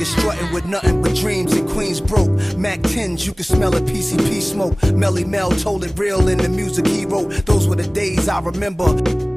niggas strutting with nothing but dreams and Queens broke. Mac 10s, you can smell a PCP smoke. Melle Mel told it real in the music he wrote. Those were the days I remember.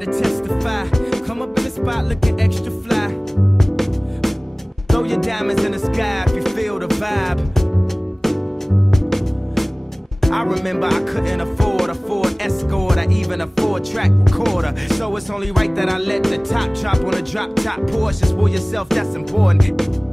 Gotta testify. Come up in the spot looking extra fly. Throw your diamonds in the sky if you feel the vibe. I remember I couldn't afford a Ford Escort or even a four track recorder. So it's only right that I let the top drop on a drop top Porsche. Just for yourself, that's important.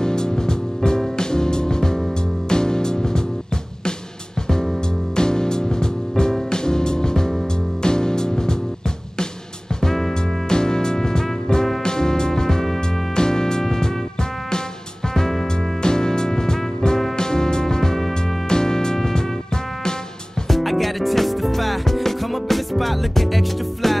Come up in the spot looking extra fly.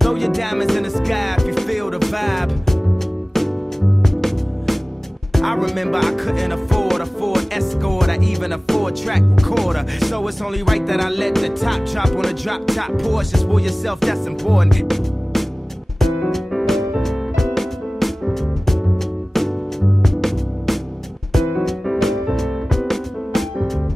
Throw your diamonds in the sky if you feel the vibe. I remember I couldn't afford a Ford Escort or even a four track recorder. So it's only right that I let the top drop on a drop top Porsche. Just for yourself, that's important.